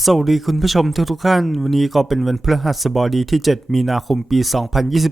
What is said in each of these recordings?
สวัสดีคุณผู้ชมทุกทุกๆท่าน วันนี้ก็เป็นวันพฤหัสบดีที่ 7 มีนาคมปี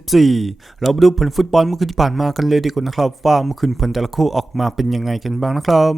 2024 เราไปดูผลฟุตบอลเมื่อคืนที่ผ่านมากันเลยดีกว่านะครับ ว่าเมื่อคืนผลแต่ละคู่ออกมาเป็นยังไงกันบ้างนะครับ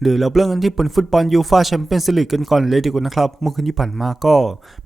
เดี๋ยวเราเริ่มกันที่ผลฟุตบอลยูฟาแชมเปี้ยนส์ลีกกันก่อนเลยดีกว่านะครับ เมื่อคืนที่ผ่านมาก็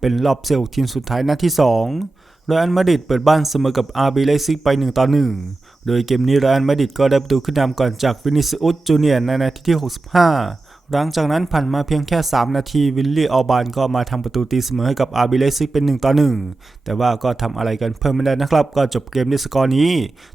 เป็นรอบเซลล์ทีมสุดท้ายนัดที่ 2 รอัลมาดริดเปิดบ้านเสมอกับอาร์บีไลซิกไป1ต่อ1โดยเกมนี้รอัลมาดริดก็ได้ประตูขึ้นนำก่อนจากวินิซิอุสจูเนียร์ในนาทีที่ 65 หลังจากนั้นผ่านมาเพียงแค่ 3 นาทีวิลลี่ออบานก็มาทำประตูตีเสมอให้กับอาร์บิเลซิกเป็น 1 ต่อ 1 แต่ว่าก็ทำอะไรกันเพิ่มไม่ได้นะครับ ก็จบเกมด้วยสกอร์นี้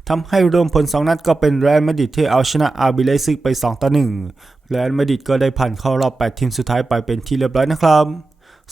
ทำให้รวมผล 2 นัดก็เป็นแรนมาดิดที่เอาชนะอาร์บิเลซิกไป 2 ต่อ 1 แรนมาดิดก็ได้ผ่านเข้ารอบ 8 ทีมสุดท้ายไปเป็นที่เรียบร้อยนะครับ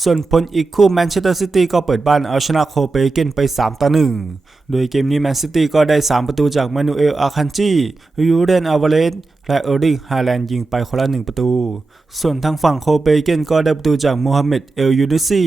ส่วนผลอีกคู่แมนเชสเตอร์ซิตี้ก็เปิดบ้านเอาชนะโคเปนเกนไป 3 ต่อ 1 โดยเกมนี้แมนซิตี้ก็ได้ 3 ประตูจากมานูเอล อาคันจียูเรน อาวาเลส และเออร์ลิง ฮาแลนด์ยิงไปคนละ 1 ประตู ส่วนทางฝั่งโคเปนเกนก็ได้ประตูจากโมฮัมเหม็ด เอลยูนิซี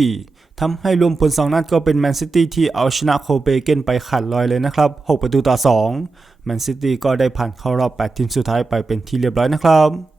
ทำให้รวมผล 2 นัดก็เป็นแมนซิตี้ที่เอาชนะโคเปนเกนไปขาดลอยเลยนะครับ 6 ประตูต่อ 2 แมนซิตี้ก็ได้ผ่านเข้ารอบ 8 ทีมสุดท้ายไปเป็นที่เรียบร้อยนะครับ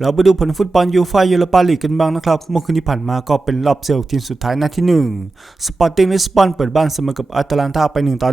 เราไปดูผลฟุตบอลยูฟ่ายูโรปาลีกกันบ้างนะครับ เมื่อคืนที่ผ่านมาก็เป็นรอบเซลล์ทีมสุดท้ายนัดที่ 1 สปอร์ติ้งลิสบอนเปิดบ้านเสมอกับอาตแลนตาไป1ต่อ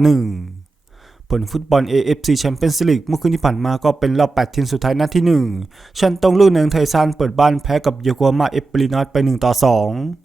1ผลฟุตบอล AFC Champions League เมื่อคืนที่ผ่านมาก็เป็นรอบ 8 ทีมสุดท้ายนัดที่ 1 ชันตงลู่เนืองไทซานเปิดบ้านแพ้กับโยโกฮามาเอฟเปรินอตไป1ต่อ2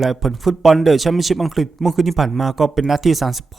และผลฟุตบอลเดอะแชมเปี้ยนชิพอังกฤษเมื่อคืนที่ผ่านมาก็เป็นนัดที่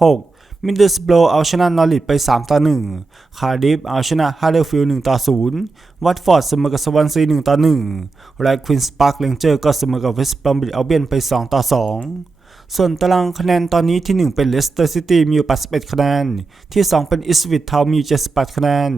36 มิดเดิลสโบรเอาชนะนอริทไป3ต่อ1คาร์ดิฟเอาชนะฮาร์เดอร์ฟิลด์1ต่อ0วัตฟอร์ดเสมอกับสวันซี1ต่อ1และควีนส์ปาร์คเลนเจอร์ก็เสมอกับเวสต์บรอมบิดอัลเบียนไป2ต่อ2 ส่วนตารางคะแนนตอนนี้ที่ 1 เป็นเลสเตอร์ซิตี้มีอยู่ 81 คะแนน ที่ 2 เป็นอิสวิตทามีอยู่ 78 คะแนน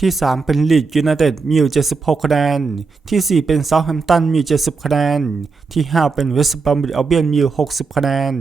ที่ 3 เป็นลีดยูไนเต็ดมีอยู่ 76 คะแนน ที่ 4 เป็นเซาท์แฮมป์ตันมี 70 คะแนน ที่ 5 เป็นเวสต์บรอมบิดอัลเบียนมีอยู่ 60 คะแนน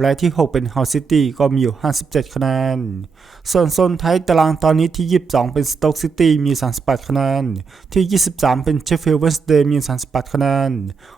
และที่ 6 เป็นเฮาซิตี้ก็มีอยู่ 57 คะแนน ส่วนโซนท้ายตารางตอนนี้ที่ 22 เป็นสโต๊กซิตี้มี 38 คะแนน ที่ 23 เป็นเชฟฟิลด์เวสต์เดย์มี 38 คะแนน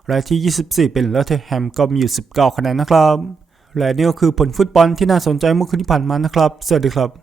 และที่ 24 เป็นเลสเทอร์แฮมก็มีอยู่ 19 คะแนนนะครับ และนี่ก็คือผลฟุตบอลที่น่าสนใจเมื่อคืนที่ผ่านมานะครับ สวัสดีครับ